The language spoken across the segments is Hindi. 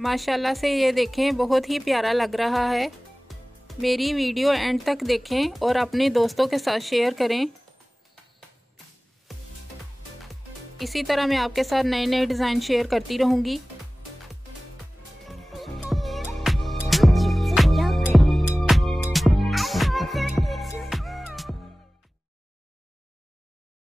माशाल्लाह से ये देखें, बहुत ही प्यारा लग रहा है। मेरी वीडियो एंड तक देखें और अपने दोस्तों के साथ शेयर करें। इसी तरह मैं आपके साथ नए नए डिज़ाइन शेयर करती रहूँगी।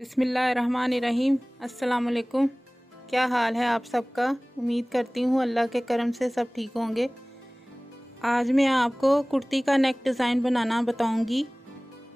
बिसमीम अस्सलाम क्या हाल है आप सबका? उम्मीद करती हूँ अल्लाह के करम से सब ठीक होंगे। आज मैं आपको कुर्ती का नेक डिज़ाइन बनाना बताऊँगी।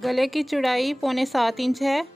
गले की चौड़ाई पौने सात इंच है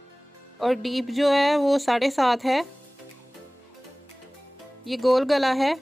और डीप जो है वो साढ़े सात है। ये गोल गला है।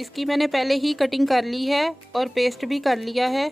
इसकी मैंने पहले ही कटिंग कर ली है और पेस्ट भी कर लिया है।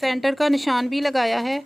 सेंटर का निशान भी लगाया है।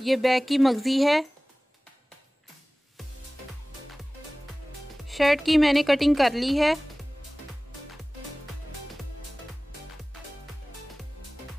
ये बैक की मगज़ी है। शर्ट की मैंने कटिंग कर ली है।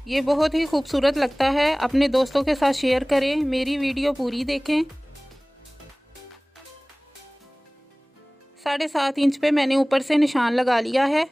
ये बहुत ही खूबसूरत लगता है। अपने दोस्तों के साथ शेयर करें, मेरी वीडियो पूरी देखें। साढ़े सात इंच पे मैंने ऊपर से निशान लगा लिया है।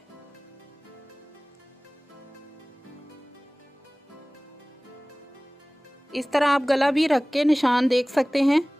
इस तरह आप गला भी रख के निशान देख सकते हैं।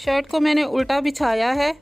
शर्ट को मैंने उल्टा बिछाया है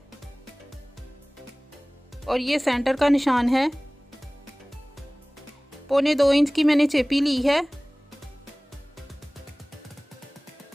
और ये सेंटर का निशान है। पौने दो इंच की मैंने चेपी ली है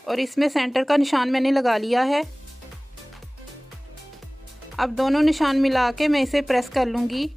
और इसमें सेंटर का निशान मैंने लगा लिया है। अब दोनों निशान मिला के मैं इसे प्रेस कर लूँगी,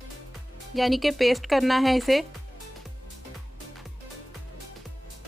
यानी कि पेस्ट करना है इसे।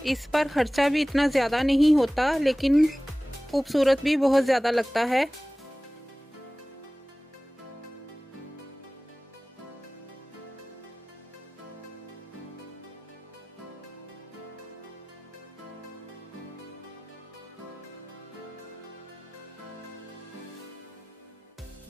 इस पर ख़र्चा भी इतना ज़्यादा नहीं होता, लेकिन खूबसूरत भी बहुत ज़्यादा लगता है।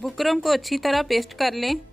बुकरम को अच्छी तरह पेस्ट कर लें।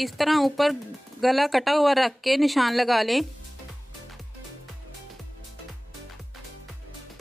इस तरह ऊपर गला कटा हुआ रख के निशान लगा लें।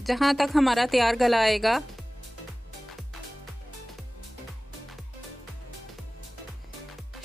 जहाँ तक हमारा तैयार गला आएगा।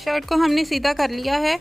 शर्ट को हमने सीधा कर लिया है।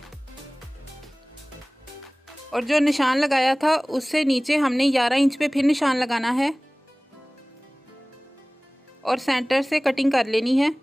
और जो निशान लगाया था, उससे नीचे हमने 11 इंच पे फिर निशान लगाना है। और सेंटर से कटिंग कर लेनी है।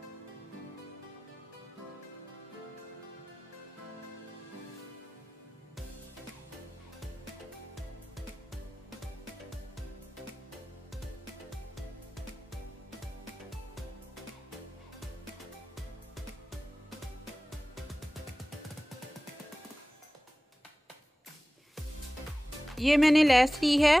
ये मैंने लेस ली है।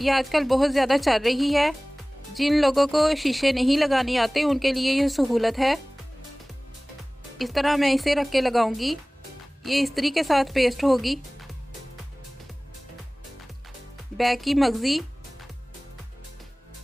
ये आजकल बहुत ज़्यादा चल रही है। जिन लोगों को शीशे नहीं लगाने आते, उनके लिए ये सहूलत है। इस तरह मैं इसे रख के लगाऊँगी। ये इस्त्री के साथ पेस्ट होगी। बैक की मगज़ी।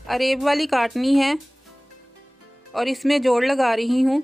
अरेब वाली काटनी है। और इसमें जोड़ लगा रही हूँ।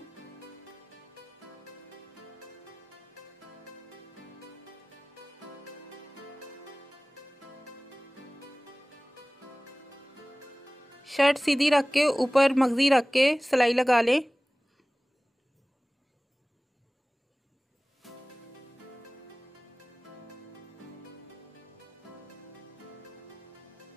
शर्ट सीधी रख के, ऊपर मगज़ी रख के सिलाई लगा लें।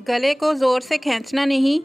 गले को ज़ोर से खींचना नहीं,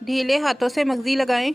ढीले हाथों से मगज़ी लगाएँ।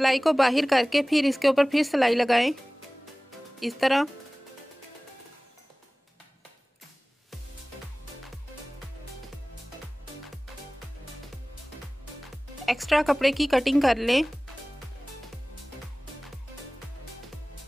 सिलाई को बाहर करके फिर इसके ऊपर फिर सिलाई लगाएँ। इस तरह। एक्स्ट्रा कपड़े की कटिंग कर लें।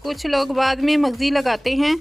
कुछ लोग बाद में मगज़ी लगाते हैं।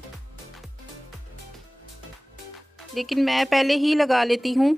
लेकिन मैं पहले ही लगा लेती हूँ।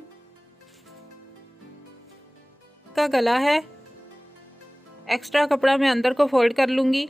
का गला है? एक्स्ट्रा कपड़ा मैं अंदर को फोल्ड कर लूँगी।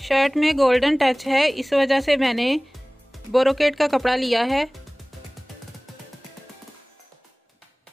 शर्ट में गोल्डन टच है, इस वजह से मैंने बोरोकेट का कपड़ा लिया है।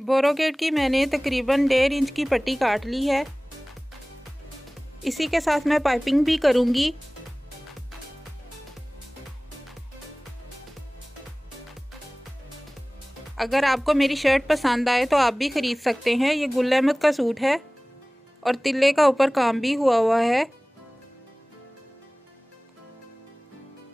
बोरोकेट की मैंने तकरीबन डेढ़ इंच की पट्टी काट ली है। इसी के साथ मैं पाइपिंग भी करूँगी। अगर आपको मेरी शर्ट पसंद आए तो आप भी ख़रीद सकते हैं। ये गुल अहमद का सूट है और तिल्ले का ऊपर काम भी हुआ हुआ है।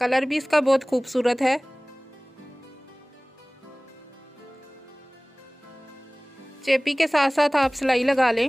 कलर भी इसका बहुत खूबसूरत है। चेपी के साथ साथ आप सिलाई लगा लें।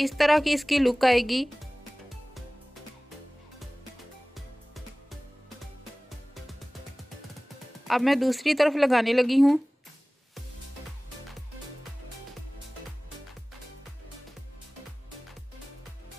इस तरह की इसकी लुक आएगी। अब मैं दूसरी तरफ़ लगाने लगी हूँ।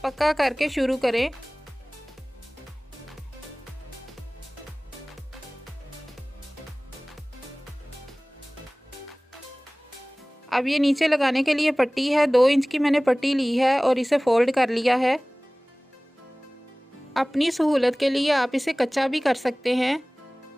पक्का करके शुरू करें। अब ये नीचे लगाने के लिए पट्टी है। दो इंच की मैंने पट्टी ली है और इसे फोल्ड कर लिया है। अपनी सहूलत के लिए आप इसे कच्चा भी कर सकते हैं।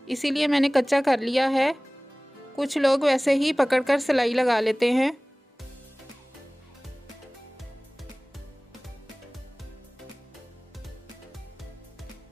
इसीलिए मैंने कच्चा कर लिया है। कुछ लोग वैसे ही पकड़कर सिलाई लगा लेते हैं।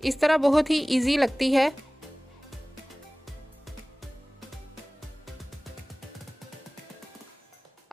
इस तरह बहुत ही इजी लगती है।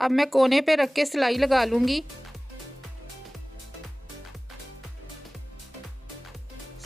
अब मैं कोने पे रख के सिलाई लगा लूँगी।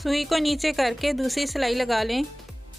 सुई को नीचे करके दूसरी सिलाई लगा लें।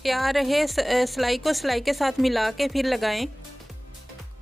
तैयार रहे सिलाई को सिलाई के साथ मिला के फिर लगाएँ,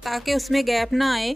ताकि उसमें गैप ना आए।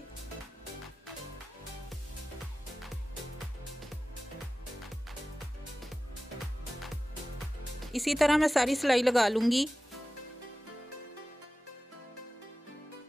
इसी तरह मैं सारी सिलाई लगा लूँगी।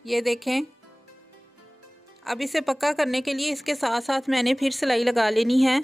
ये देखें। अब इसे पक्का करने के लिए इसके साथ साथ मैंने फिर सिलाई लगा लेनी है।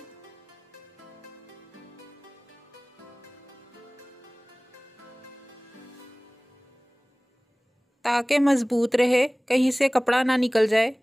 ताकि मज़बूत रहे, कहीं से कपड़ा ना निकल जाए।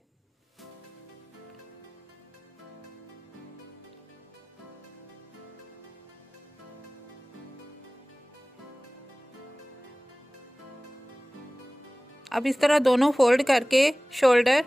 अब इस तरह दोनों फोल्ड करके शोल्डर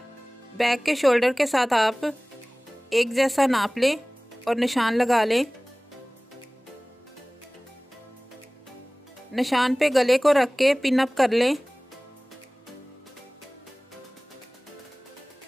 बैक के शोल्डर के साथ आप एक जैसा नाप लें और निशान लगा लें। निशान पे गले को रख के पिन अप कर लें।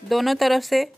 दोनों तरफ़ से।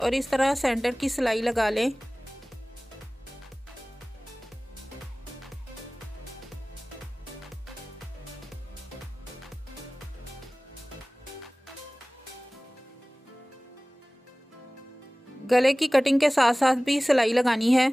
और इस तरह सेंटर की सिलाई लगा लें। गले की कटिंग के साथ साथ भी सिलाई लगानी है।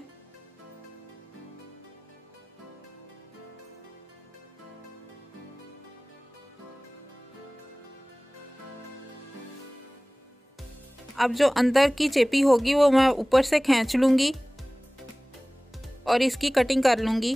अब जो अंदर की चेपी होगी, वो मैं ऊपर से खींच लूँगी और इसकी कटिंग कर लूँगी।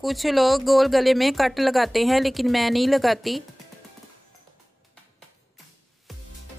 कुछ लोग गोल गले में कट लगाते हैं, लेकिन मैं नहीं लगाती।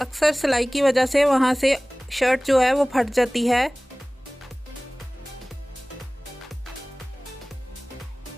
अक्सर सिलाई की वजह से वहाँ से शर्ट जो है वो फट जाती है।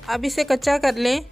अब इसे कच्चा कर लें।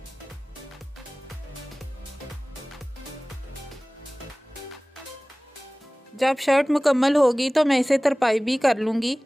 जब शर्ट मुकम्मल होगी तो मैं इसे तरपाई भी कर लूँगी।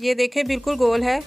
ये देखें, बिल्कुल गोल है।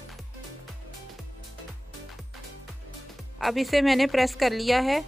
अब इसे मैंने प्रेस कर लिया है।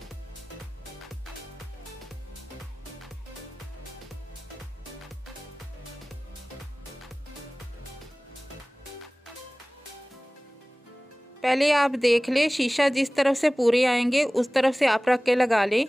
पहले आप देख लें, शीशा जिस तरफ़ से पूरे आएँगे, उस तरफ़ से आप रख के लगा लें,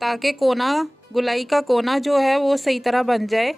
ताकि कोना, गुलाई का कोना जो है, वो सही तरह बन जाए।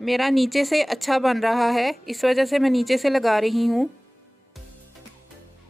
मेरा नीचे से अच्छा बन रहा है, इस वजह से मैं नीचे से लगा रही हूँ।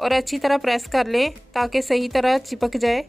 और अच्छी तरह प्रेस कर लें, ताकि सही तरह चिपक जाए।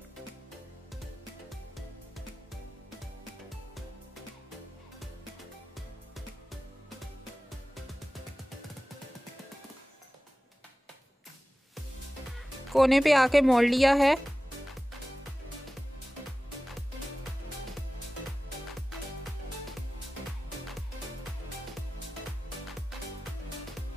कोने पे आके मोड़ लिया है।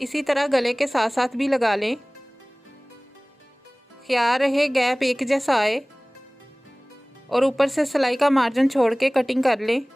इसी तरह गले के साथ साथ भी लगा लें। ख्याल रहे, गैप एक जैसा आए। और ऊपर से सिलाई का मार्जिन छोड़ के कटिंग कर लें।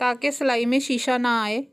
ताकि सिलाई में शीशा ना आए।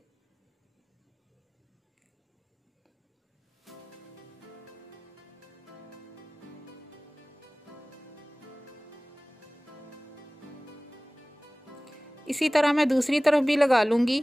इसी तरह मैं दूसरी तरफ़ भी लगा लूँगी।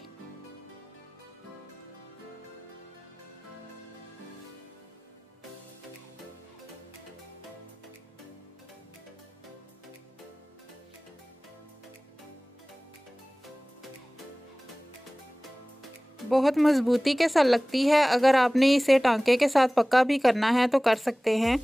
बहुत मज़बूती के साथ लगती है। अगर आपने इसे टांके के साथ पक्का भी करना है तो कर सकते हैं।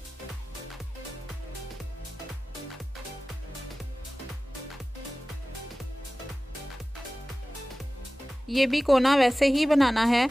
ये भी कोना वैसे ही बनाना है।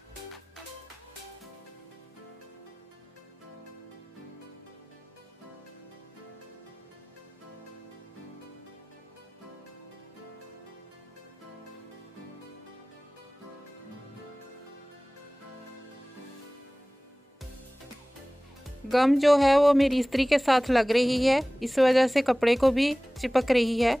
गम जो है वो मेरी इस्त्री के साथ लग रही है। इस वजह से कपड़े को भी चिपक रही है।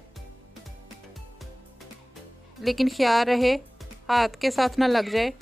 लेकिन ख्याल रहे, हाथ के साथ ना लग जाए।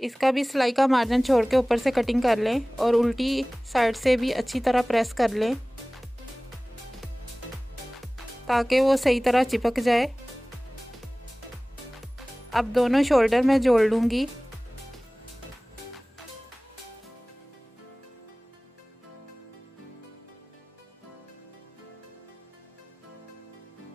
इसका भी सिलाई का मार्जिन छोड़ के ऊपर से कटिंग कर लें और उल्टी साइड से भी अच्छी तरह प्रेस कर लें, ताकि वो सही तरह चिपक जाए। अब दोनों शोल्डर में जोड़ लूँगी।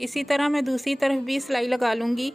इसी तरह मैं दूसरी तरफ़ भी सिलाई लगा लूँगी।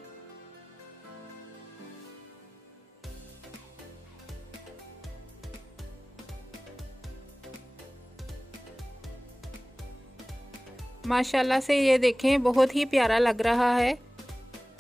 माशाल्लाह से ये देखें, बहुत ही प्यारा लग रहा है।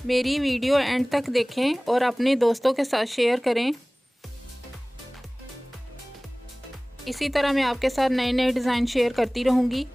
मेरी वीडियो एंड तक देखें और अपने दोस्तों के साथ शेयर करें। इसी तरह मैं आपके साथ नए नए डिज़ाइन शेयर करती रहूँगी।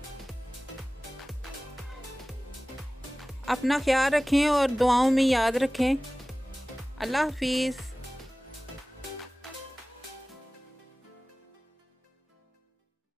अपना ख्याल रखें और दुआओं में याद रखें। अल्लाह हाफिज़।